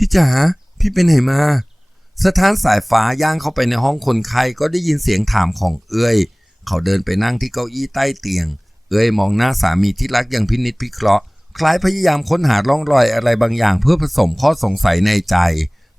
พี่จ๋าพี่ไปไหนมา สถานสายฟ้าย่างเข้าไปในห้องคนไข้ก็ได้ยินเสียงถามของเอ้ยเขาเดินไปนั่งที่เก้าอี้ใต้เตียง เอ้ยมองหน้าสามีที่รักอย่างพินิจพิเคราะห์คล้ายพยายามค้นหาร่องรอยอะไรบางอย่างเพื่อผสมข้อสงสัยในใจ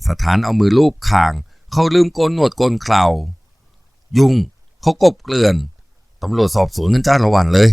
สถานเอามือลูบคาง เขาลืมโกนหนวดโกนเครายุ่งเขากบเกลื่อนตำรวจสอบสวนกันจ้าละวันเลย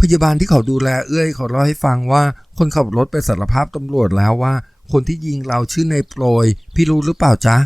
พยาบาลที่เขาดูแลเอื้อยเขาเล่าให้ฟังว่า คนขับรถไปสารภาพตำรวจแล้วว่า คนที่ยิงเราชื่อในโปรย พี่รู้หรือเปล่าจ๊ะ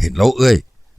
เห็นแล้วเอ้ย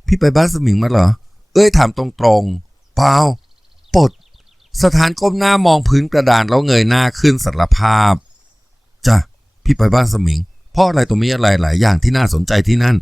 พี่ไปบ้านสมิงมาเหรอ เอ้ยถามตรงๆเปล่าปด สถานก้มหน้ามองพื้นกระดานแล้วเงยหน้าขึ้นสารภาพจ้ะพี่ไปบ้านสมิงพ่ออะไรตัวมีอะไรหลายอย่างที่น่าสนใจที่นั่น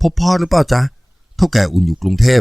พบพ่อหรือเปล่าจ๊ะเท่าแก่อุ่นอยู่กรุงเทพ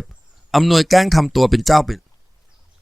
อำนวยแกล้งทำตัวเป็นเจ้าเป็น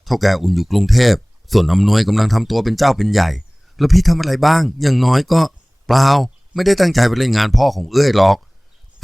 เท่าแก่อุ่นอยู่กรุงเทพส่วนอำนวยกำลังทำตัวเป็นเจ้าเป็นใหญ่ แล้วพี่ทำอะไรบ้าง อย่างน้อยก็เปล่า ไม่ได้ตั้งใจไปเล่นงานพ่อของเอ้ยหรอก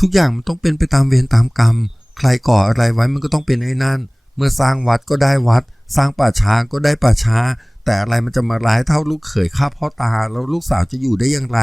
ทุกอย่างมันต้องเป็นไปตามเวรตามกรรม ใครก่ออะไรไว้มันก็ต้องเป็นไอ้นั่น เมื่อสร้างวัดก็ได้วัด สร้างป่าช้าก็ได้ป่าช้า แต่อะไรมันจะมาร้ายเท่าลูกเขยฆ่าพ่อตา แล้วลูกสาวจะอยู่ได้อย่างไร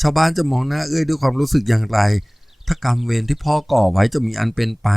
ชาวบ้านจะมองหน้าเอ้ยด้วยความรู้สึกอย่างไร ถ้ากรรมเวรที่พ่อก่อไว้จะมีอันเป็นไป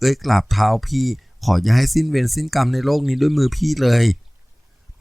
เอ้ยกราบเท้าพี่ ขออย่าให้สิ้นเวรสิ้นกรรมในโลกนี้ด้วยมือพี่เลย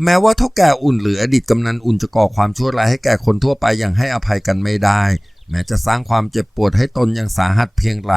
แม้ว่าเท่าแก่อุ่นหรืออดีตกำนันอุ่นจะก่อความชั่วร้ายให้แก่คนทั่วไปอย่างให้อภัยกันไม่ได้ แม้จะสร้างความเจ็บปวดให้ตนอย่างสาหัสเพียงไร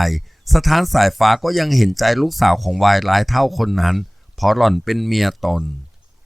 สถานสายฟ้าก็ยังเห็นใจลูกสาวของวายร้ายเท่าคนนั้น เพราะหล่อนเป็นเมียตน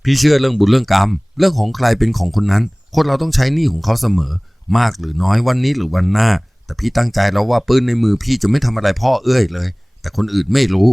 พี่เชื่อเรื่องบุญเรื่องกรรม เรื่องของใครเป็นของคนนั้น คนเราต้องใช้หนี้ของเขาเสมอ มากหรือน้อยวันนี้หรือวันหน้า แต่พี่ตั้งใจแล้วว่าปืนในมือพี่จะไม่ทำอะไรพ่อเอ้ยเลย แต่คนอื่นไม่รู้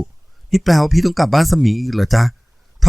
นี่แปลว่าพี่ต้องกลับบ้านสมิงอีกเหรอจ๊ะ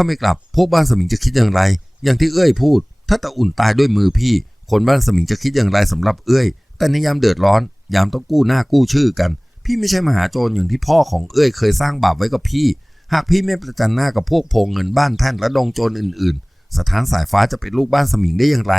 าไม่กลับพวกบ้านสมิงจะคิดอย่างไร อย่างที่เอ้ยพูด ถ้าตาอุ่นตายด้วยมือพี่ คนบ้านสมิงจะคิดอย่างไรสำหรับเอ้ย แต่ในยามเดือดร้อน ยามต้องกู้หน้ากู้ชื่อกัน พี่ไม่ใช่มหาโจรอย่างที่พ่อของเอ้ยเคยสร้างบาปไว้กับพี่ หากพี่ไม่ประจันหน้ากับพวกโพงเงินบ้านแท่นและดงโจรอื่น ๆ สถานสายฟ้าจะเป็นลูกบ้านสมิงได้อย่างไร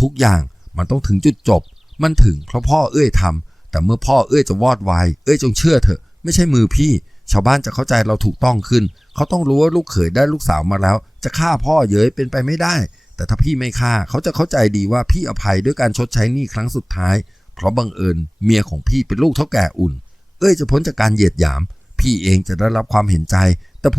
ทุกอย่างมันต้องถึงจุดจบ มันถึงเพราะพ่อเอ้ยทำแต่เมื่อพ่อเอ้ยจะวอดวาย เอ้ยจงเชื่อเถอะ ไม่ใช่มือพี่ ชาวบ้านจะเข้าใจเราถูกต้องขึ้น เขาต้องรู้ว่าลูกเขยได้ลูกสาวมาแล้ว จะฆ่าพ่อเย้ยเป็นไปไม่ได้ แต่ถ้าพี่ไม่ฆ่าเขาจะเข้าใจดีว่าพี่อภัยด้วยการชดใช้หนี้ครั้งสุดท้าย เพราะบังเอิญเมียของพี่เป็นลูกเท่าแก่อุ่น เอ้ยจะพ้นจากการเหยียดหยาม พี่เองจะได้รับความเห็นใจ แต่พ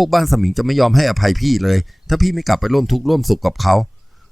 วกบ้านสมิงจะไม่ยอมให้อภัยพี่เลย ถ้าพี่ไม่กลับไปร่วมทุกข์ร่วมสุขกับเขา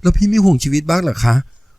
แล้วพี่ไม่ห่วงชีวิตบ้างหรอคะ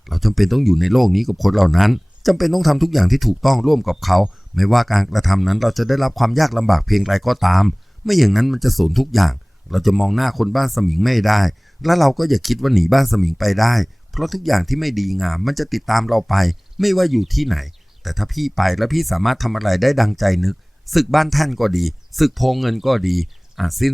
เราจำเป็นต้องอยู่ในโลกนี้กับคนเหล่านั้นจำเป็นต้องทำทุกอย่างที่ถูกต้องร่วมกับเขา ไม่ว่าการกระทำนั้นเราจะได้รับความยากลำบากเพียงไรก็ตาม ไม่อย่างนั้นมันจะสูญทุกอย่าง เราจะมองหน้าคนบ้านสมิงไม่ได้ และเราก็อย่าคิดว่าหนีบ้านสมิงไปได้ เพราะทุกอย่างที่ไม่ดีงาม มันจะติดตามเราไป ไม่ว่าอยู่ที่ไหน แต่ถ้าพี่ไปแล้วพี่สามารถทำอะไรได้ดังใจนึกศึกบ้านแท่นก็ดีศึกโพงเงินก็ดีอาจสิ้น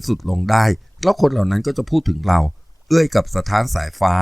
สุดลงได้ แล้วคนเหล่านั้นก็จะพูดถึงเรา เอื้อยกับสถานสายฟ้า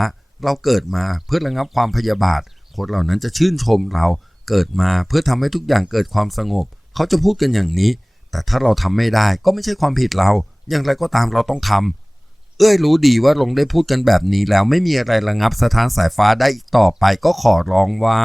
เราเกิดมาเพื่อระงับความพยาบาทคนเหล่านั้นจะชื่นชมเรา เกิดมาเพื่อทำให้ทุกอย่างเกิดความสงบ เขาจะพูดกันอย่างนี้ แต่ถ้าเราทำไม่ได้ก็ไม่ใช่ความผิดเรา อย่างไรก็ตามเราต้องทำเอ้ยรู้ดีว่าลงได้พูดกันแบบนี้แล้วไม่มีอะไรระงับสถานสายฟ้าได้อีกต่อไปก็ขอร้องว่า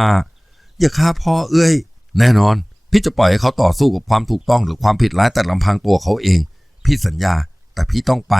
อย่าฆ่าพ่อเอ้ย แน่นอน พี่จะปล่อยให้เขาต่อสู้กับความถูกต้องหรือความผิดร้ายแต่ลำพังตัวเขาเอง พี่สัญญา แต่พี่ต้องไป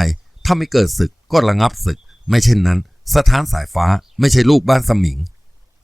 ถ้าไม่เกิดศึกก็ระงับศึก ไม่เช่นนั้น สถานสายฟ้าไม่ใช่ลูกบ้านสมิง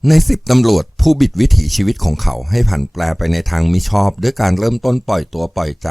ในสิบตำรวจผู้บิดวิถีชีวิตของเขาให้ผันแปรไปในทางมิชอบ ด้วยการเริ่มต้นปล่อยตัวปล่อยใจ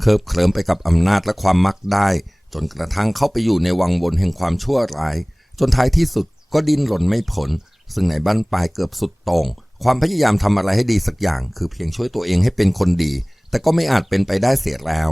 เคลิบเคลิ้มไปกับอำนาจและความมักได้ จนกระทั่งเข้าไปอยู่ในวังวนแห่งความชั่วร้าย จนท้ายที่สุดก็ดิ้นหล่นไม่ผล ซึ่งในบั้นปลายเกือบสุดต่งความพยายามทำอะไรให้ดีสักอย่าง คือเพียงช่วยตัวเองให้เป็นคนดี แต่ก็ไม่อาจเป็นไปได้เสียแล้ว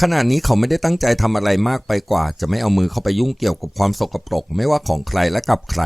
ขณะนี้เขาไม่ได้ตั้งใจทำอะไรมากไปกว่า จะไม่เอามือเข้าไปยุ่งเกี่ยวกับความสกปรก ไม่ว่าของใครและกับใคร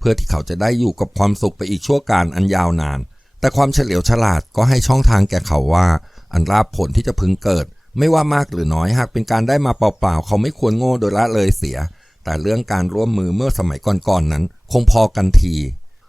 เพื่อที่เขาจะได้อยู่กับความสุขไปอีกชั่วการอันยาวนาน แต่ความเฉลียวฉลาดก็ให้ช่องทางแก่เขาว่า อันราบผลที่จะพึงเกิด ไม่ว่ามากหรือน้อยหากเป็นการได้มาเปล่าๆเขาไม่ควรโง่โดยละเลยเสีย แต่เรื่องการร่วมมือเมื่อสมัยก่อนๆนั้น คงพอกันที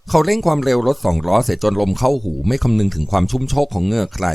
เขาเร่งความเร็วรถสองล้อเสียจนลมเข้าหูไม่คำนึงถึงความชุ่มโชกของเงือกใคร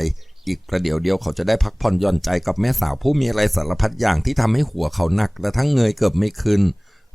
อีกประเดี๋ยวเดียวเขาจะได้พักผ่อนหย่อนใจกับแม่สาวผู้มีอะไรสารพัดอย่างที่ทำให้หัวเขาหนักและทั้งเงยเกือบไม่ขึ้น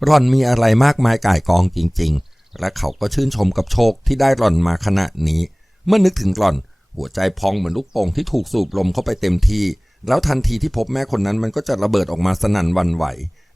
ร่อนมีอะไรมากมายก่ายกองจริงๆ และเขาก็ชื่นชมกับโชคที่ได้ร่อนมาขณะนี้ เมื่อนึกถึงร่อน หัวใจพองเหมือนลูกโป่งที่ถูกสูบลมเข้าไปเต็มที่ แล้วทันทีที่พบแม่คนนั้นมันก็จะระเบิดออกมาสนั่นวันไหว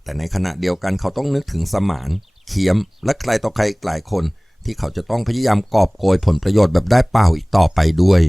แต่ในขณะเดียวกันเขาต้องนึกถึงสมาน เขียม และใครต่อใครอีกหลายคน ที่เขาจะต้องพยายามกอบโกยผลประโยชน์แบบได้เปล่าอีกต่อไปด้วย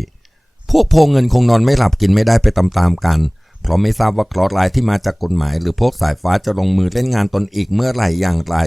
พวกโพงเงินคงนอนไม่หลับกินไม่ได้ไปตามๆกัน เพราะไม่ทราบว่าคราะห์ร้ายที่มาจากกฎหมาย หรือพวกสายฟ้าจะลงมือเล่นงานตนอีกเมื่อไหร่อย่างไร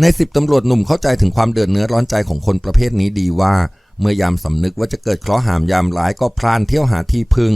ในสิบตำรวจหนุ่มเข้าใจถึงความเดือดเนื้อร้อนใจของคนประเภทนี้ดีว่า เมื่อยามสำนึกว่าจะเกิดเคราะห์หามยามร้ายก็พลานเที่ยวหาที่พึ่ง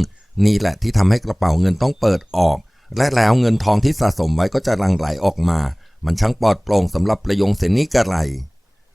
นี่แหละที่ทำให้กระเป๋าเงินต้องเปิดออก และแล้วเงินทองที่สะสมไว้ก็จะรังไหลออกมา มันช่างปลอดโปร่งสำหรับประยงเสนิกระไร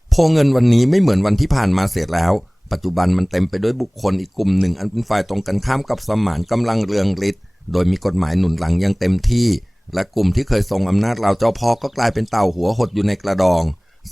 โพเงินวันนี้ไม่เหมือนวันที่ผ่านมาเสียแล้ว ปัจจุบันมันเต็มไปด้วยบุคคลอีกกลุ่มหนึ่งอันเป็นฝ่ายตรงกันข้ามกับสมานกำลังเรืองฤทธิ์โดยมีกฎหมายหนุนหลังอย่างเต็มที่ และกลุ่มที่เคยทรงอำนาจเราเจ้าพ่อก็กลายเป็นเต่าหัวหดอยู่ในกระดอง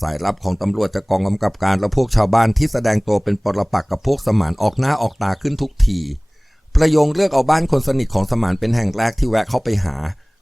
สายลับของตำรวจจากกองกำกับการและพวกชาวบ้านที่แสดงตัวเป็นปรปักษ์กับพวกสมานออกหน้าออกตาขึ้นทุกที ประยงเลือกเอาบ้านคนสนิทของสมานเป็นแห่งแรกที่แวะเข้าไปหา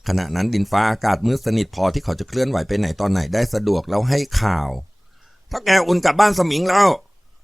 ขณะนั้นดินฟ้าอากาศมืดสนิทพอที่เขาจะเคลื่อนไหวไปไหนตอนไหนได้สะดวกแล้วให้ข่าวถ้าแกอุ่นกลับบ้านสมิงแล้ว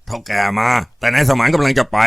เท่าแกมา แต่นายสมานกำลังจะไป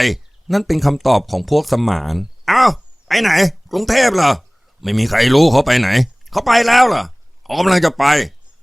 นั่นเป็นคำตอบของพวกสมาน เอ้าไปไหน กรุงเทพเหรอ ไม่มีใครรู้เขาไปไหน เขาไปแล้วเหรอเขากำลังจะไป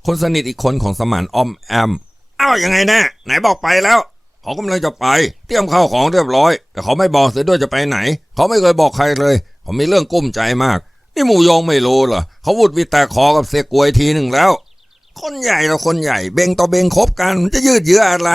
คนสนิทอีกคนของสมานอ้อมแอมอ้าวยังไงแน่ไหนบอกไปแล้ว เขากำลังจะไป เตรียมข้าวของเรียบร้อย แต่เขาไม่บอกเสียด้วยจะไปไหน เขาไม่เคยบอกใครเลยเขามีเรื่องกุ้มใจมาก นี่หมูยองไม่รู้เหรอเขาวุดวิแต่คอกับเสียกวยทีหนึ่งแล้ว คนใหญ่เราคนใหญ่เบงต่อเบงคบกันมันจะยืดเยื้ออะไร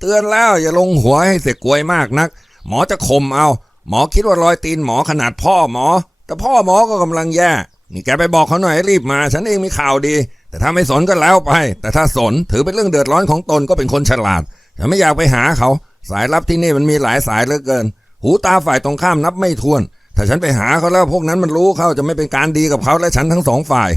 เตือนแล้วอย่าลงหัวให้เสียกวยมากนัก หมอจะข่มเอา หมอคิดว่ารอยตีนหมอขนาดพ่อหมอ แต่พ่อหมอก็กำลังแย่ นี่แกไปบอกเขาหน่อยให้รีบมา ฉันเองมีข่าวดี แต่ถ้าไม่สนก็แล้วไป แต่ถ้าสนถือเป็นเรื่องเดือดร้อนของตนก็เป็นคนฉลาด ฉันไม่อยากไปหาเขา สายลับที่นี่มันมีหลายสายเหลือเกิน หูตาฝ่ายตรงข้ามนับไม่ถ้วน ถ้าฉันไปหาเขาแล้วพวกนั้นมันรู้เขาจะไม่เป็นการดีกับเขาและฉันทั้งสองฝ่าย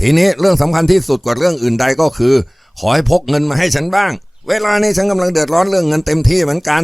ทีนี้เรื่องสำคัญที่สุดกว่าเรื่องอื่นใดก็คือ ขอให้พกเงินมาให้ฉันบ้าง เวลานี้ฉันกำลังเดือดร้อนเรื่องเงินเต็มที่เหมือนกัน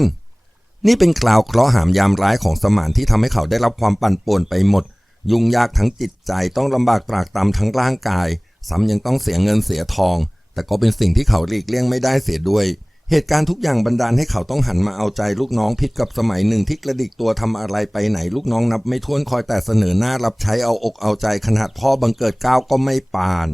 นี่เป็นคราวเคราะห์หามยามร้ายของสมานที่ทำให้เขาได้รับความปั่นป่วนไปหมด ยุ่งยากทั้งจิตใจต้องลำบากตรากตรำทั้งร่างกาย ซ้ำยังต้องเสียเงินเสียทอง แต่ก็เป็นสิ่งที่เขาหลีกเลี่ยงไม่ได้เสียด้วย เหตุการณ์ทุกอย่างบันดาลให้เขาต้องหันมาเอาใจลูกน้องผิดกับสมัยหนึ่งที่กระดิกตัวทำอะไรไปไหนลูกน้องนับไม่ถ้วนคอยแต่เสนอหน้ารับใช้เอาอกเอาใจขนาดพ่อบังเกิดก้าวก็ไม่ปาน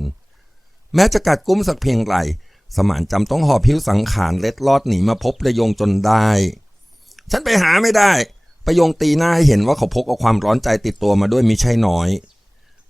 แม้จะกัดกุ้มสักเพียงไรสมานจำต้องหอบพิ้วสังขารเล็ดลอดหนีมาพบประยงจนได้ ฉันไปหาไม่ได้ ประยงตีหน้าให้เห็นว่าเขาพกเอาความร้อนใจติดตัวมาด้วยมิใช่น้อย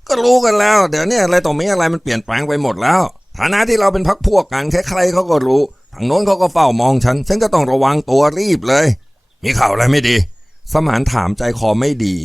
ก็รู้กันแล้ว เดี๋ยวนี้อะไรต่อไม่อะไรมันเปลี่ยนแปลงไปหมดแล้ว ฐานะที่เราเป็นพักพวกกันใครๆเขาก็รู้ทางโน้นเขาก็เฝ้ามองฉัน ฉันก็ต้องระวังตัวรีบเลย มีข่าวอะไรไม่ดี สมานถามใจคอไม่ดี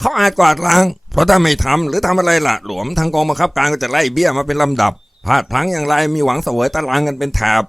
เขาอาจกวาดล้าง เพราะถ้าไม่ทำหรือทำอะไรละหลวมทางกองบังคับการก็จะไล่เบี้ยมาเป็นลำดับพลาดพลั้งอย่างไรมีหวังเสวยตารางกันเป็นแถบ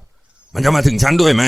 มันจะมาถึงฉันด้วยไหม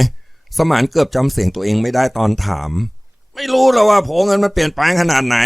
สมานเกือบจำเสียงตัวเองไม่ได้ตอนถาม ไม่รู้หรอกว่าโผเงินมันเปลี่ยนแปลงขนาดไหน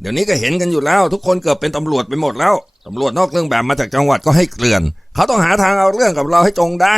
เดี๋ยวนี้ก็เห็นกันอยู่แล้ว ทุกคนเกือบเป็นตำรวจไปหมดแล้ว ตำรวจนอกเครื่องแบบมาจากจังหวัดก็ให้เกลื่อน เขาต้องหาทางเอาเรื่องกับเราให้จงได้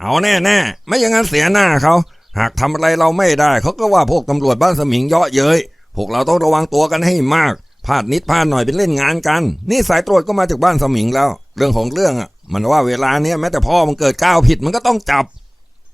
เอาแน่แน่ไม่อย่างนั้นเสียหน้าเขา หากทำอะไรเราไม่ได้ เขาก็ว่าพวกตำรวจบ้านสมิงเยาะเย้ย พวกเราต้องระวังตัวกันให้มากพลาดนิดพลาดหน่อยเป็นเล่นงานกัน นี่สายตรวจก็มาจากบ้านสมิงแล้ว เรื่องของเรื่องอะ มันว่าเวลาเนี้ยแม้แต่พ่อมันเกิดก้าวผิดมันก็ต้องจับ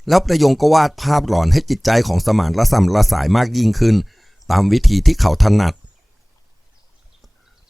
แล้วประยงก็วาดภาพหลอนให้จิตใจของสมานระสำระสายมากยิ่งขึ้น ตามวิธีที่เขาถนัด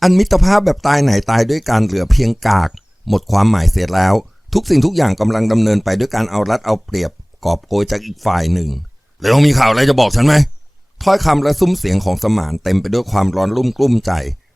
อันมิตรภาพแบบตายไหนตายด้วยการเหลือเพียงกาก หมดความหมายเสียแล้ว ทุกสิ่งทุกอย่างกำลังดำเนินไปด้วยการเอารัดเอาเปรียบ กอบโกยจากอีกฝ่ายหนึ่งแล้วมีข่าวอะไรจะบอกฉันไหมถ้อยคำและซุ้มเสียงของสมานเต็มไปด้วยความร้อนรุ่มกลุ้มใจ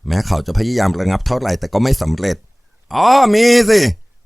แม้เขาจะพยายามระงับเท่าไหร่แต่ก็ไม่สำเร็จอ๋อมีสิ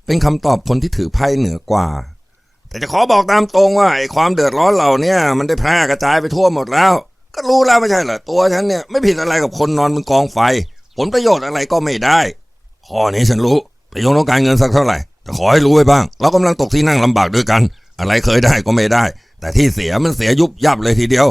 เป็นคำตอบคนที่ถือไพ่เหนือกว่า แต่จะขอบอกตามตรงว่าไอ้ความเดือดร้อนเหล่านี้มันได้แพร่กระจายไปทั่วหมดแล้ว ก็รู้แล้วไม่ใช่เหรอตัวฉันเนี่ยไม่ผิดอะไรกับคนนอนบนกองไฟ ผลประโยชน์อะไรก็ไม่ได้ข้อนี้ฉันรู้ประโยชน์ต้องการเงินสักเท่าไหร่แต่ขอให้รู้ไว้บ้าง เรากำลังตกที่นั่งลำบากด้วยกัน อะไรเคยได้ก็ไม่ได้ แต่ที่เสียมันเสียยุบยับเลยทีเดียว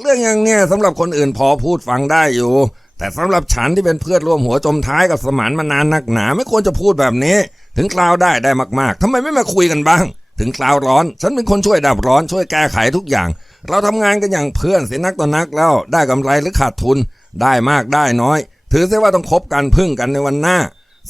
เรื่องอย่างเนี้ยสำหรับคนอื่นพอพูดฟังได้อยู่ แต่สำหรับฉันที่เป็นเพื่อนร่วมหัวจมท้ายกับสมานมานานนักหนา ไม่ควรจะพูดแบบนี้ ถึงคราวได้ได้มาก ๆทำไมไม่มาคุยกันบ้าง ถึงคราวร้อน ฉันเป็นคนช่วยดับร้อนช่วยแก้ไขทุกอย่าง เราทำงานกันอย่างเพื่อนเสียนักต่อนนักแล้วได้กำไรหรือขาดทุน ได้มากได้น้อย ถือเสียว่าต้องคบกันพึ่งกันในวันหน้า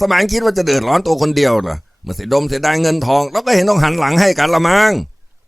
สมานคิดว่าจะเดือดร้อนตัวคนเดียวเหรอเมื่อเสียดมเสียดายเงินทอง แล้วก็เห็นต้องหันหลังให้กันละมั้ง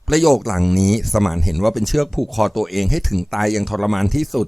ประโยคหลังนี้สมานเห็นว่าเป็นเชือกผูกคอตัวเองให้ถึงตายอย่างทรมานที่สุด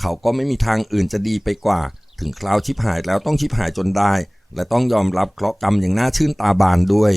เขาก็ไม่มีทางอื่นจะดีไปกว่า ถึงคราวชิบหายแล้วต้องชิบหายจนได้ และต้องยอมรับเคราะห์กรรมอย่างน่าชื่นตาบานด้วย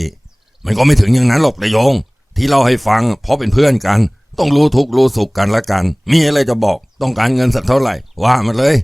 มันก็ไม่ถึงอย่างนั้นหรอกนายโยง ที่เล่าให้ฟัง เพราะเป็นเพื่อนกัน ต้องรู้ทุกรู้สุขกันละกัน มีอะไรจะบอก ต้องการเงินสักเท่าไหร่ ว่ามาเลย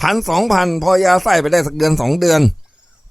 พันสองพันพอยาใส่ไปได้สักเดือนสองเดือน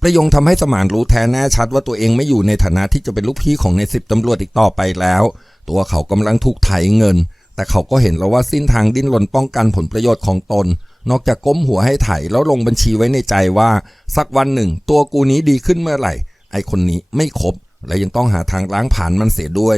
ประยงทำให้สมานรู้แท้แน่ชัดว่าตัวเองไม่อยู่ในฐานะที่จะเป็นลูกพี่ของในสิบตำรวจอีกต่อไปแล้ว ตัวเขากำลังถูกไถเงิน แต่เขาก็เห็นแล้วว่าสิ้นทางดิ้นรนป้องกันผลประโยชน์ของตน นอกจากก้มหัวให้ไถแล้วลงบัญชีไว้ในใจว่า สักวันหนึ่ง ตัวกูนี้ดีขึ้นเมื่อไหร่ ไอคนนี้ไม่ครบ และยังต้องหาทางล้างผ่านมันเสียด้วย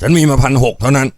ฉันมีมาพันหกเท่านั้น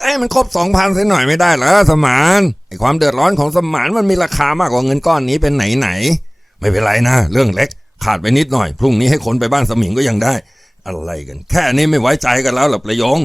ไอ้มันครบสองพันเสียหน่อยไม่ได้เหรอสมานไอความเดือดร้อนของสมานมันมีราคามากกว่าเงินก้อนนี้เป็นไหนไหน ไม่เป็นไรนะ เรื่องเล็กขาดไปนิดหน่อย พรุ่งนี้ให้คนไปบ้านสมิงก็ยังได้ อะไรกัน แค่นี้ไม่ไว้ใจกันแล้วเหรอประยง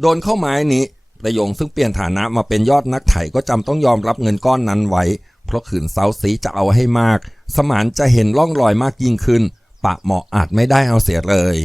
โดนเข้าไม้นี้ ประยงซึ่งเปลี่ยนฐานะมาเป็นยอดนักไถ่ก็จำต้องยอมรับเงินก้อนนั้นไว้ เพราะขืนเซาซีจะเอาให้มาก สมานจะเห็นร่องรอยมากยิ่งขึ้น ปะเหมาะอาจไม่ได้เอาเสียเลย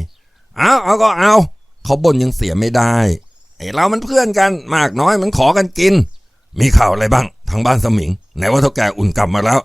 เอาเอาก็เอา เขาบ่นยังเสียไม่ได้ไอเรามันเพื่อนกันมากน้อยมันขอกันกิน มีข่าวอะไรบ้างทางบ้านสมิงไหนว่าเท่าแก่อุ่นกลับมาแล้ว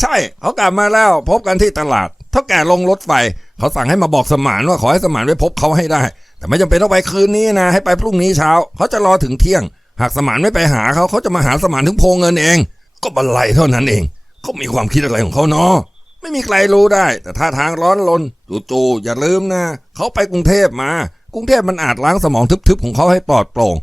ใช่เขากลับมาแล้ว พบกันที่ตลาดเท่าแก่ลงรถไฟ เขาสั่งให้มาบอกสมานว่าขอให้สมานไปพบเขาให้ได้ แต่ไม่จำเป็นต้องไปคืนนี้นะ ให้ไปพรุ่งนี้เช้า เขาจะรอถึงเที่ยง หากสมานไม่ไปหาเขาเขาจะมาหาสมานถึงโพงเงินเอง ก็บันไลเท่านั้นเองเขามีความคิดอะไรของเขาเนาะ ไม่มีใครรู้ได้ แต่ถ้าทางร้อนลนจู่ๆอย่าลืมนะเขาไปกรุงเทพมา กรุงเทพมันอาจล้างสมองทึบๆของเขาให้ปลอดโปร่ง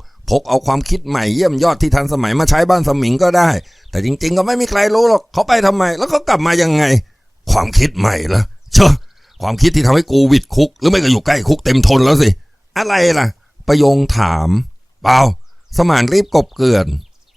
พกเอาความคิดใหม่เยี่ยมยอดที่ทันสมัยมาใช้บ้านสมิงก็ได้ แต่จริง ๆ ก็ไม่มีใครรู้หรอกเขาไปทำไม แล้วเขากลับมายังไง ความคิดใหม่เหรอเชอะความคิดที่ทำให้กูวิดคุก หรือไม่ก็อยู่ใกล้คุกเต็มทนแล้วสิ อะไรล่ะ ประยงถาม เปล่า สมานรีบกบเกลื่อน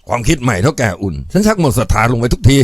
ความคิดใหม่เท่าแก่อุ่น ฉันชักหมดศรัทธาลงไปทุกที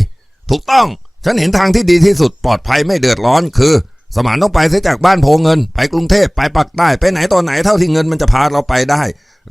ถูกต้อง ฉันเห็นทางที่ดีที่สุดปลอดภัยไม่เดือดร้อนคือ สมานต้องไปเสียจากบ้านโพเงิน ไปกรุงเทพไปปักใต้ไปไหนตอนไหนเท่าที่เงินมันจะพาเราไปได้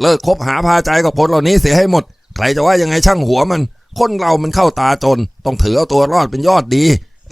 เลิกคบหาพาใจกับคนเหล่านี้เสียให้หมด ใครจะว่ายังไงช่างหัวมัน คนเรามันเข้าตาจน ต้องถือเอาตัวรอดเป็นยอดดี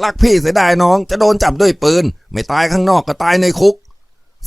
รักพี่เสียดายน้องจะโดนจับด้วยปืน ไม่ตายข้างนอกก็ตายในคุก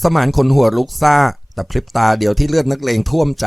สมานคนหัวลุกซ่า แต่พริบตาเดียวที่เลือดนักเลงท่วมใจ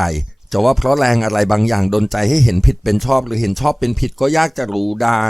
จะว่าเพราะแรงอะไรบางอย่างดนใจให้เห็นผิดเป็นชอบหรือเห็นชอบเป็นผิดก็ยากจะรู้ได้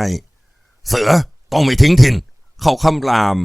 เสือต้องไม่ทิ้งถิ่น เขาคำราม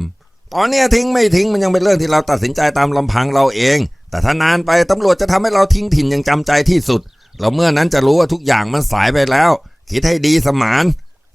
ตอนเนี้ยทิ้งไม่ทิ้งมันยังเป็นเรื่องที่เราตัดสินใจตามลำพังเราเอง แต่ถ้านานไปตำรวจจะทำให้เราทิ้งถิ่นอย่างจำใจที่สุด เราเมื่อนั้นจะรู้ว่าทุกอย่างมันสายไปแล้ว คิดให้ดีสมาน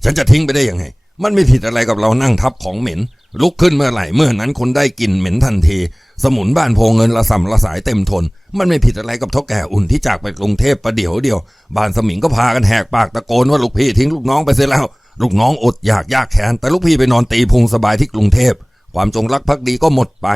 ฉันจะทิ้งไปได้ยังไง มันไม่ผิดอะไรกับเรานั่งทับของเหม็น ลุกขึ้นเมื่อไหร่เมื่อนั้นคนได้กลิ่นเหม็นทันที สมุนบ้านโพเงินละสัมละสายเต็มทน มันไม่ผิดอะไรกับเท่าแก่อุ่นที่จากไปกรุงเทพประเดี๋ยวเดียว บ้านสมิงก็พากันแหกปากตะโกนว่าลูกพี่ทิ้งลูกน้องไปเสียแล้ว ลูกน้องอดอยากยากแค้นแต่ลูกพี่ไปนอนตีพุงสบายที่กรุงเทพ ความจงรักภักดีก็หมดไป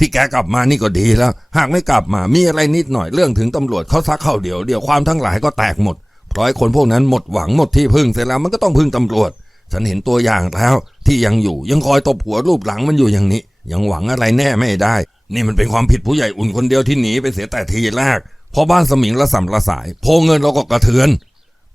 ที่แกกลับมานี่ก็ดีแล้ว หากไม่กลับมามีอะไรนิดหน่อยเรื่องถึงตำรวจเขาซักเข้าเดี๋ยวเดี๋ยวความทั้งหลายก็แตกหมดเพราะไอ้คนพวกนั้นหมดหวังหมดที่พึ่งเสร็จแล้วมันก็ต้องพึ่งตำรวจ ฉันเห็นตัวอย่างแล้วที่ยังอยู่ยังคอยตบหัวรูปหลังมันอยู่อย่างนี้ ยังหวังอะไรแน่ไม่ได้ นี่มันเป็นความผิดผู้ใหญ่อุ่นคนเดียวที่หนีไปเสียแต่ทีแรกพราะบ้านสมิงละสัมละสาย โพเงินเราก็กระเทือน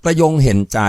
ประยงเห็นใจ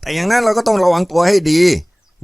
แต่อย่างนั้นเราก็ต้องระวังตัวให้ดี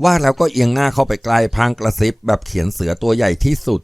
ว่าแล้วก็เอียงหน้าเข้าไปใกล้พางกระซิบแบบเขียนเสือตัวใหญ่ที่สุด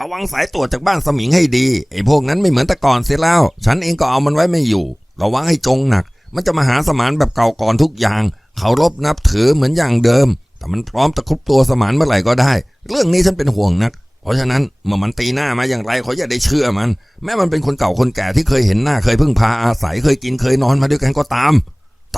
ระวังสายตรวจจากบ้านสมิงให้ดีไอ้พวกนั้นไม่เหมือนแต่ก่อนเสียแล้ว ฉันเองก็เอามันไว้ไม่อยู่ ระวังให้จงหนัก มันจะมาหาสมานแบบเก่าก่อนทุกอย่าง เขารบนับถือเหมือนอย่างเดิม แต่มันพร้อมตะครุบตัวสมานเมื่อไหร่ก็ได้ เรื่องนี้ฉันเป็นห่วงนักเพราะฉะนั้นเมื่อมันตีหน้ามาอย่างไรเขออย่าได้เชื่อมัน แม้มันเป็นคนเก่าคนแก่ที่เคยเห็นหน้าเคยพึ่งพาอาศัยเคยกินเคยนอนมาด้วยกันก็ตาม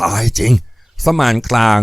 ตายจริง สมานกลาง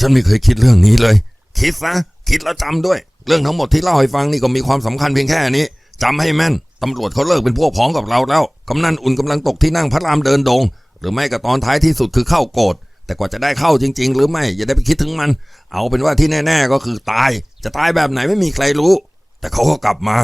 ฉันไม่เคยคิดเรื่องนี้เลย คิดซะคิดแล้วจำด้วย เรื่องทั้งหมดที่เล่าให้ฟังนี่ก็มีความสำคัญเพียงแค่นี้จำให้แม่นตำรวจเขาเลิกเป็นพวกพ้องกับเราแล้วกำนันอุ่นกำลังตกที่นั่งพระรามเดินดง หรือไม่ก็ตอนท้ายที่สุดคือเข้าโกรธแต่กว่าจะได้เข้าจริง ๆ หรือไม่อย่าได้ไปคิดถึงมัน เอาเป็นว่าที่แน่ ๆ ก็คือตาย จะตายแบบไหนไม่มีใครรู้ แต่เขาก็กลับมา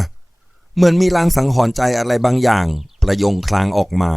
เหมือนมีลางสังหรณ์ใจอะไรบางอย่าง ประยงคลางออกมา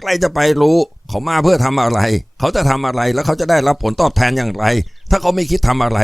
ใครจะไปรู้เขามาเพื่อทำอะไร เขาจะทำอะไรแล้วเขาจะได้รับผลตอบแทนอย่างไร ถ้าเขาไม่คิดทำอะไร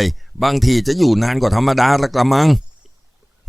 บางทีจะอยู่นานกว่าธรรมดาละกระมัง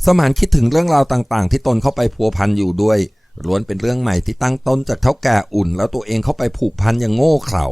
สมานคิดถึงเรื่องราวต่างๆ ที่ตนเข้าไปพัวพันอยู่ด้วยล้วนเป็นเรื่องใหม่ที่ตั้งต้นจากเท่าแก่อุ่น แล้วตัวเองเข้าไปผูกพันอย่างโง่เขลา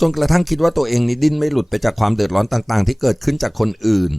จนกระทั่งคิดว่าตัวเองนี้ดิ้นไม่หลุดไปจากความเดือดร้อนต่างๆ ที่เกิดขึ้นจากคนอื่น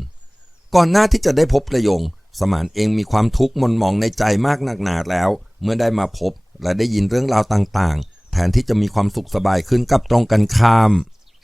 ก่อนหน้าที่จะได้พบประโยง สมานเองมีความทุกข์มนหมองในใจมากหนักหนาแล้ว เมื่อได้มาพบและได้ยินเรื่องราวต่างๆ แทนที่จะมีความสุขสบายขึ้นกับตรงกันข้าม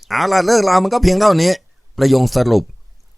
เอาล่ะเรื่องราวมันก็เพียงเท่านี้ ประโยงสรุป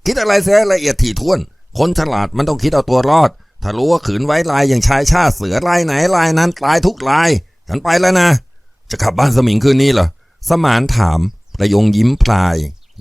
คิดอะไรเสียละเอียดถี่ถ้วน คนฉลาดมันต้องคิดเอาตัวรอด ถ้ารู้ว่าขืนไว้ลายอย่างชายชาติเสือลายไหนลายนั้นตายทุกลาย ฉันไปแล้วนะ จะกลับบ้านสมิงคืนนี้เหรอ สมานถาม ประยงยิ้มพลาย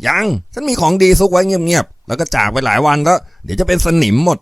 ยัง ฉันมีของดีซุกไว้เงียบๆ แล้วก็จากไปหลายวันแล้ว เดี๋ยวจะเป็นสนิมหมด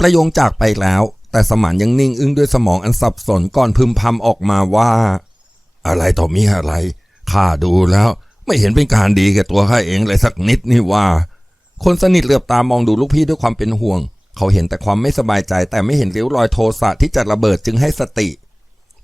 ประโยงจากไปแล้ว แต่สมานยังนิ่งอึ้งด้วยสมองอันสับสนก่อนพึมพำออกมาว่า อะไรต่อมีอะไรข้าดูแล้ว ไม่เห็นเป็นการดีแก่ตัวข้าเองเลยสักนิดนี่ว่า คนสนิทเหลือบตามองดูลูกพี่ด้วยความเป็นห่วง เขาเห็นแต่ความไม่สบายใจ แต่ไม่เห็นริ้วรอยโทสะที่จะระเบิดจึงให้สติ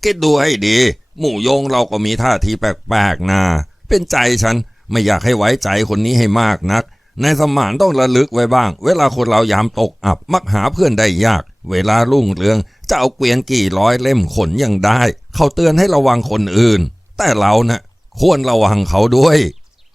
คิดดูให้ดี หมู่โยงเราก็มีท่าทีแปลกๆนะเป็นใจฉันไม่อยากให้ไว้ใจคนนี้ให้มากนัก ในสมานต้องระลึกไว้บ้าง เวลาคนเรายามตกอับ มักหาเพื่อนได้ยาก เวลารุ่งเรืองจะเอาเกวียนกี่ร้อยเล่มขนยังได้ เขาเตือนให้ระวังคนอื่น แต่เรานะ่ะควรระวังเขาด้วย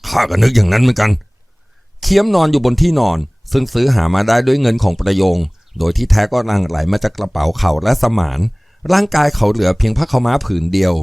ข้าก็นึกอย่างนั้นเหมือนกัน เคี้ยมนอนอยู่บนที่นอน ซึ่งซื้อหามาได้ด้วยเงินของประโยง โดยที่แท้ก็รังไหลมาจากกระเป๋าเขาและสมาน ร่างกายเขาเหลือเพียงผ้าขาม้าผืนเดียว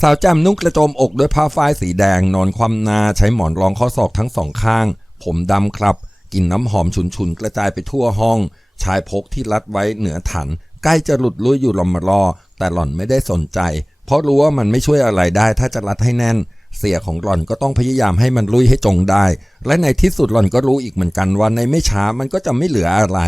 สาวแจ่มนุ่งกระโจมอกด้วยผ้าฝ้ายสีแดงนอนคว่ำหน้าใช้หมอนรองข้อศอกทั้งสองข้าง ผมดำครับกลิ่นน้ำหอมฉุนๆ กระจายไปทั่วห้อง ชายพกที่รัดไว้เหนือถัน ใกล้จะหลุดลุ่ยอยู่ลำมารอ แต่หล่อนไม่ได้สนใจ เพราะรู้ว่ามันไม่ช่วยอะไรได้ถ้าจะรัดให้แน่น เสียของหล่อนก็ต้องพยายามให้มันลุยให้จงได้ และในที่สุดหล่อนก็รู้อีกเหมือนกันว่าในไม่ช้ามันก็จะไม่เหลืออะไร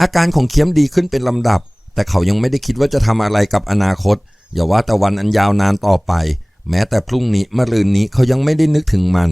อาการของเคียมดีขึ้นเป็นลำดับ แต่เขายังไม่ได้คิดว่าจะทำอะไรกับอนาคต อย่าว่าแต่วันอันยาวนานต่อไป แม้แต่พรุ่งนี้มะรืนนี้เขายังไม่ได้นึกถึงมัน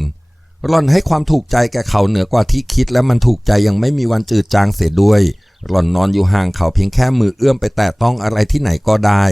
หล่อนให้ความถูกใจแก่เขาเหนือกว่าที่คิด และมันถูกใจยังไม่มีวันจืดจางเสียด้วย หล่อนนอนอยู่ห่างเขาเพียงแค่มือเอื้อมไปแตะต้องอะไรที่ไหนก็ได้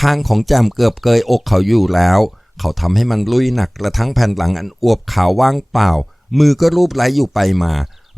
ข้างของแจมเกือบเกยอกเขาอยู่แล้ว เขาทำให้มันลุยหนักกระทั้งแผ่นหลังอันอวบขาวว่างเปล่า มือก็รูปไหลอยู่ไปมา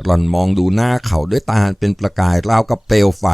หล่อนมองดูหน้าเขาด้วยตาเป็นประกายราวกับเปลวไฟ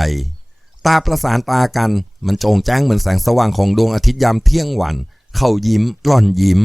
ตาประสานตากันมันโจงแจ้งเหมือนแสงสว่างของดวงอาทิตย์ยามเที่ยงวัน เขายิ้มหล่อนยิ้ม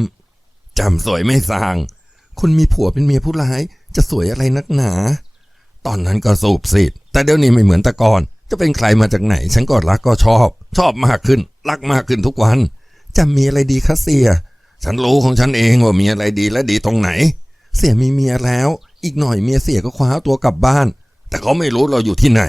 จำสวยไม่สาง คุณมีผัวเป็นเมียผู้ร้าย จะสวยอะไรนักหนา ตอนนั้นก็สูบสิแต่เดี๋ยวนี้ไม่เหมือนแต่ก่อน จะเป็นใครมาจากไหน ฉันก็รักก็ชอบ ชอบมากขึ้น รักมากขึ้นทุกวัน จะมีอะไรดีคะเสีย ฉันรู้ของฉันเองว่ามีอะไรดีและดีตรงไหน เสียมีเมียแล้ว อีกหน่อยเมียเสียก็คว้าตัวกลับบ้าน แต่เขาไม่รู้เราอยู่ที่ไหน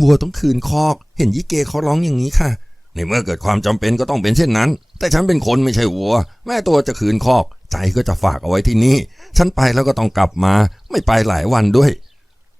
วัวต้องคืนคอก เห็นยิเกเขาร้องอย่างนี้ค่ะ ในเมื่อเกิดความจำเป็นก็ต้องเป็นเช่นนั้น แต่ฉันเป็นคนไม่ใช่วัว แม่ตัวจะคืนคอก ใจก็จะฝากเอาไว้ที่นี่ ฉันไปแล้วก็ต้องกลับมา ไม่ไปหลายวันด้วย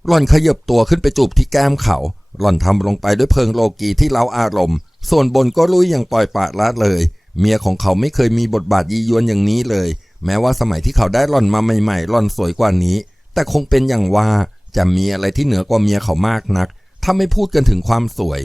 หล่อนขยับตัวขึ้นไปจูบที่แก้มเขา หล่อนทำลงไปด้วยเพลิงโลกีที่เล้าอารมณ์ ส่วนบนก็ลุยอย่างปล่อยปละละเลย เมียของเขาไม่เคยมีบทบาทยียวนอย่างนี้เลย แม้ว่าสมัยที่เขาได้หล่อนมาใหม่ๆหล่อนสวยกว่านี้ แต่คงเป็นอย่างว่าจะมีอะไรที่เหนือกว่าเมียเขามากนัก ถ้าไม่พูดกันถึงความสวย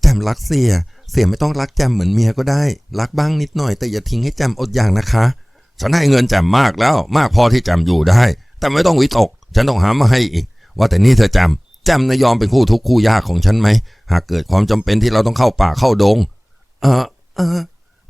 แจมรักเสีย เสียไม่ต้องรักแจมเหมือนเมียก็ได้ รักบ้างนิดหน่อยแต่อย่าทิ้งให้แจมอดอย่างนะคะ ฉันให้เงินแจมมากแล้ว มากพอที่แจมอยู่ได้ แต่ไม่ต้องวิตก ฉันต้องหามาให้อีก ว่าแต่นี่เธอแจมแจมนายยอมเป็นคู่ทุกคู่ยากของฉันไหมหากเกิดความจำเป็นที่เราต้องเข้าป่าเข้าดง เออเออ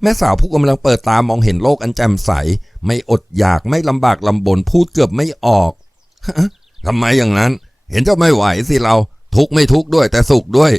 แม่สาวผู้กำลังเปิดตามองเห็นโลกอันแจ่มใส ไม่อดอยากไม่ลำบากลำบนพูดเกือบไม่ออกทำไมอย่างนั้น เห็นเจ้าไม่ไหวสิเรา ทุกไม่ทุกด้วยแต่สุขด้วย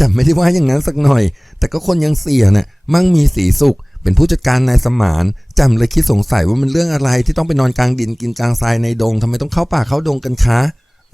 จำไม่ได้ว่าอย่างนั้นสักหน่อย แต่ก็คนยังเสียน่ะมั่งมีสีสุข เป็นผู้จัดการนายสมานจำเลยคิดสงสัยว่ามันเรื่องอะไรที่ต้องไปนอนกลางดินกินกลางทรายในดงทำไมต้องเข้าป่าเข้าดงกันคะ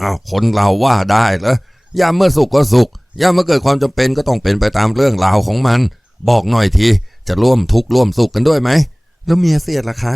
อ้าวคนเราว่าได้เหรอยามเมื่อสุขก็สุขยามเมื่อเกิดความจำเป็นก็ต้องเป็นไปตามเรื่องราวของมัน บอกหน่อยทีจะร่วมทุกข์ร่วมสุขกันด้วยไหมแล้วเมียเสียล่ะคะ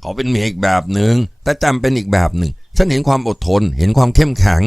เขาเป็นเมียอีกแบบหนึ่งแต่จำเป็นอีกแบบหนึ่งฉันเห็นความอดทน เห็นความเข้มแข็ง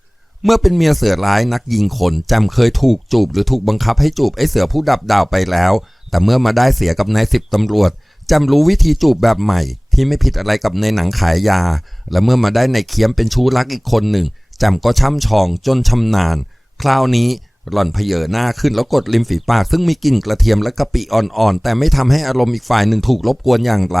เมื่อเป็นเมียเสือร้ายนักยิงคนจำเคยถูกจูบหรือถูกบังคับให้จูบไอ้เสือผู้ดับดาวไปแล้ว แต่เมื่อมาได้เสียกับนายสิบตำรวจจำรู้วิธีจูบแบบใหม่ ที่ไม่ผิดอะไรกับในหนังขายยา และเมื่อมาได้ในเคียมเป็นชู้รักอีกคนหนึ่งจำก็ช่ำชองจนชำนาญ คราวนี้หล่อนเพเยอหน้าขึ้นแล้วกดริมฝีปาก ซึ่งมีกลิ่นกระเทียมและกะปิอ่อนๆ แต่ไม่ทำให้อารมณ์อีกฝ่ายหนึ่งถูกรบกวนอย่างไร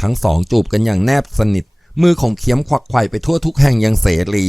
ทั้งสองจูบกันอย่างแนบสนิท มือของเคียมควักไขว่ไปทั่วทุกแห่งอย่างเสรี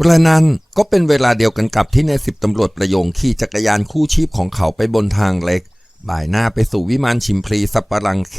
และนั้นก็เป็นเวลาเดียวกันกับที่ในสิบตำรวจประโยงขี่จักรยานคู่ชีพของเขาไปบนทางเล็ก บ่ายหน้าไปสู่วิมานชิมพลีสัปปะรังเค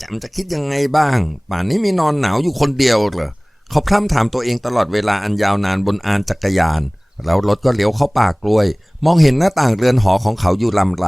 จำจะคิดยังไงบ้าง ป่านนี้มีนอนหนาวอยู่คนเดียวเหรอเขาพร่ำถามตัวเองตลอดเวลาอันยาวนานบนอานจักรยาน แล้วรถก็เลี้ยวเข้าป่ากล้วย มองเห็นหน้าต่างเรือนหอของเขาอยู่ลำไร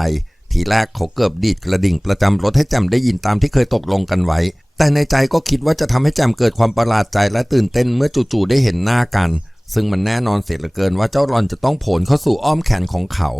ทีแรกเขาเกือบดีดกระดิ่งประจำรถให้จำได้ยินตามที่เคยตกลงกันไว้ แต่ในใจก็คิดว่าจะทำให้แจมเกิดความประหลาดใจและตื่นเต้นเมื่อจู่ๆได้เห็นหน้ากัน ซึ่งมันแน่นอนเสียเหลือเกินว่าเจ้ารอนจะต้องโผล่เข้าสู่อ้อมแขนของเขา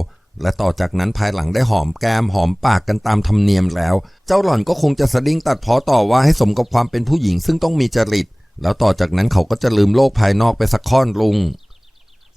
และต่อจากนั้นภายหลังได้หอมแก้มหอมปากกันตามธรรมเนียมแล้ว เจ้าหล่อนก็คงจะสะดิ้งตัดเพ้อต่อว่าให้สมกับความเป็นผู้หญิงซึ่งต้องมีจริต แล้วต่อจากนั้นเขาก็จะลืมโลกภายนอกไปสักค่อนลุง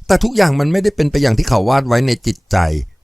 แต่ทุกอย่างมันไม่ได้เป็นไปอย่างที่เขาวาดไว้ในจิตใจ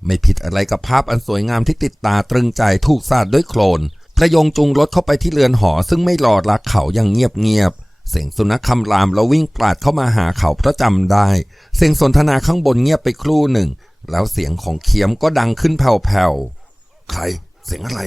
ไม่ผิดอะไรกับภาพอันสวยงามที่ติดตาตรึงใจถูกสาดด้วยโคลน ประยงจูงรถเข้าไปที่เรือนหอซึ่งไม่รอรักเขาอย่างเงียบๆเสียงสุนัขคำรามแล้ววิ่งปราดเข้ามาหาเขาพระจำได้ เสียงสนทนาข้างบนเงียบไปครู่หนึ่ง แล้วเสียงของเขียมก็ดังขึ้นแผ่วๆ ใคร เสียงอะไร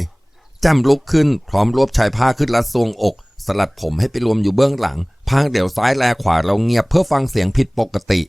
จมลุกขึ้นพร้อมรวบชายผ้าขึ้นรัดทรวงอก สลัดผมให้ไปรวมอยู่เบื้องหลัง พางเดี๋ยวซ้ายแลขวาเราเงียบเพื่อฟังเสียงผิดปกติ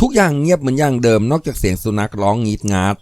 ทุกอย่างเงียบเหมือนอย่างเดิมนอกจากเสียงสุนัขร้องงีดงาด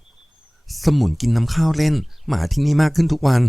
สมุนกินน้ำข้าวเล่น หมาที่นี่มากขึ้นทุกวัน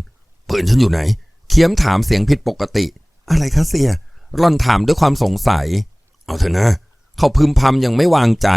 ปืนฉันอยู่ไหน เคียมถามเสียงผิดปกติ อะไรคะเสียร่อนถามด้วยความสงสัย เอาเถอะนะ เขาพึมพำยังไม่วางใจ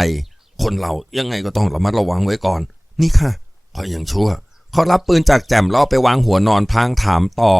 คนเรายังไงก็ต้องระมัดระวังไว้ก่อน นี่ค่ะคอยยังชั่ว เขารับปืนจากแจ่มล้อไปวางหัวนอนพลางถามต่อ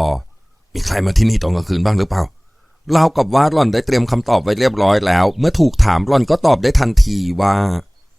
มีใครมาที่นี่ตอนกลางคืนบ้างหรือเปล่าเล่ากับว่าร่อนได้เตรียมคำตอบไว้เรียบร้อยแล้ว เมื่อถูกถามร่อนก็ตอบได้ทันทีว่า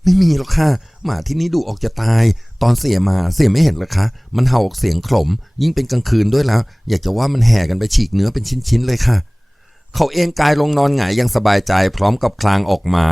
ไม่มีหรอกค่ะ หมาที่นี่ดุออกจะตาย ตอนเสียมาเสียไม่เห็นหรอคะ มันเห่าออกเสียงขลม ยิ่งเป็นกลางคืนด้วยแล้ว อยากจะว่ามันแห่กันไปฉีกเนื้อเป็นชิ้นๆเลยค่ะ เขาเองกายลงนอนหงายยังสบายใจพร้อมกับคลางออกมา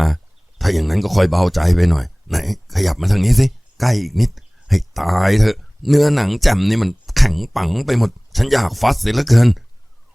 ถ้าอย่างนั้นก็คอยเบาใจไปหน่อย ไหน ขยับมาทางนี้สิ ใกล้อีกนิด ให้ตายเถอะ เนื้อหนังแจ่มนี่มันแข็งปังไปหมด ฉันอยากฟัดเสียเหลือเกิน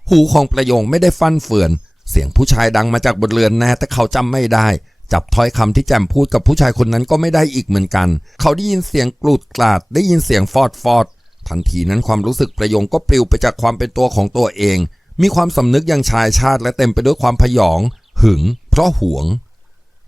หูของประโยงไม่ได้ฟันเฟือน เสียงผู้ชายดังมาจากบนเรือนแน่แต่เขาจำไม่ได้ จับถ้อยคำที่แจมพูดกับผู้ชายคนนั้นก็ไม่ได้อีกเหมือนกัน เขาได้ยินเสียงกรูดกลาด ได้ยินเสียงฟอดฟอด ทันทีนั้นความรู้สึกประยงก็ปลิวไปจากความเป็นตัวของตัวเอง มีความสำนึกอย่างชายชาติและเต็มไปด้วยความพยอง หึง เพราะหวง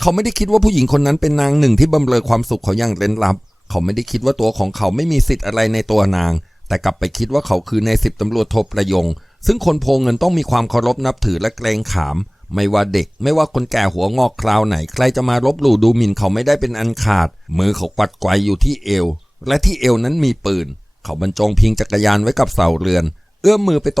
เขาไม่ได้คิดว่าผู้หญิงคนนั้นเป็นนางหนึ่งที่บำเรอความสุขเขาอย่างเร้นลับ เขาไม่ได้คิดว่าตัวของเขาไม่มีสิทธิ์อะไรในตัวนาง แต่กลับไปคิดว่าเขาคือในสิบตำรวจโทประยง ซึ่งคนโพงเงินต้องมีความเคารพนับถือและเกรงขาม ไม่ว่าเด็ก ไม่ว่าคนแก่หัวงอกคราวไหน ใครจะมาลบหลู่ดูหมิ่นเขาไม่ได้เป็นอันขาด มือเขากวัดไกวอยู่ที่เอว และที่เอวนั้นมีปืน เขาบรรจงพิงจักรยานไว้กับเสาเรือน เอื้อมมือไปต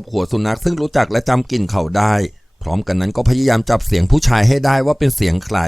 บหัวสุนัขซึ่งรู้จักและจำกลิ่นเขาได้ พร้อมกันนั้นก็พยายามจับเสียงผู้ชายให้ได้ว่าเป็นเสียงใคร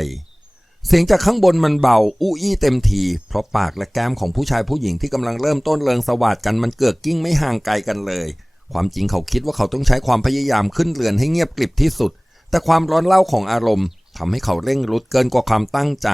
เสียงจากข้างบนมันเบา อู้อี้เต็มที เพราะปากและแก้มของผู้ชายผู้หญิงที่กำลังเริ่มต้นเริงสวัสดกันมันเกิดกิ้งไม่ห่างไกลกันเลย ความจริงเขาคิดว่าเขาต้องใช้ความพยายามขึ้นเรือนให้เงียบกริบที่สุด แต่ความร้อนเล่าของอารมณ์ทำให้เขาเร่งรุดเกินกว่าความตั้งใจ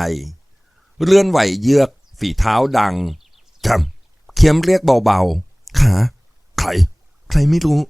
เรือนไหวเยือก ฝีเท้าดังจำเคียมเรียกเบาๆขาใคร ใครไม่รู้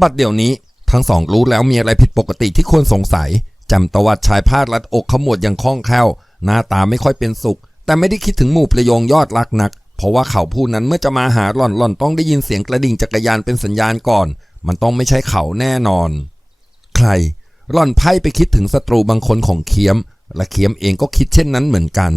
บัดเดี๋ยวนี้ทั้งสองรู้แล้วมีอะไรผิดปกติที่ควรสงสัยจำตวัดชายผ้ารัดอกขมวดอย่างคล่องแคล่ว หน้าตาไม่ค่อยเป็นสุข แต่ไม่ได้คิดถึงหมู่ประโยงยอดรักนัก เพราะว่าเขาผู้นั้นเมื่อจะมาหาหล่อนหล่อนต้องได้ยินเสียงกระดิ่งจักรยานเป็นสัญญาณก่อน มันต้องไม่ใช่เขาแน่นอน ใคร หล่อนไพ่ไปคิดถึงศัตรูบางคนของเคียม และเคียมเองก็คิดเช่นนั้นเหมือนกัน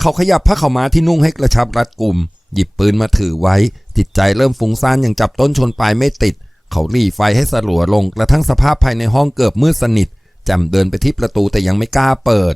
เขาขยับผ้าขาวม้าที่นุ่งให้กระชับรัดกุม หยิบปืนมาถือไว้ จิตใจเริ่มฟุ้งซ่านอย่างจับต้นชนปลายไม่ติด เขารีไฟให้สลัวลงกระทั่งสภาพภายในห้องเกือบมืดสนิทจำเดินไปที่ประตูแต่ยังไม่กล้าเปิด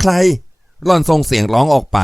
ใครหล่อนส่งเสียงร้องออกไป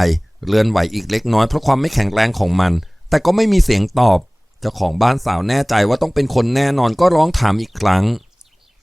เรือนไหวอีกเล็กน้อยเพราะความไม่แข็งแรงของมัน แต่ก็ไม่มีเสียงตอบ เจ้าของบ้านสาวแน่ใจว่าต้องเป็นคนแน่นอนก็ร้องถามอีกครั้ง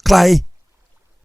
ใคร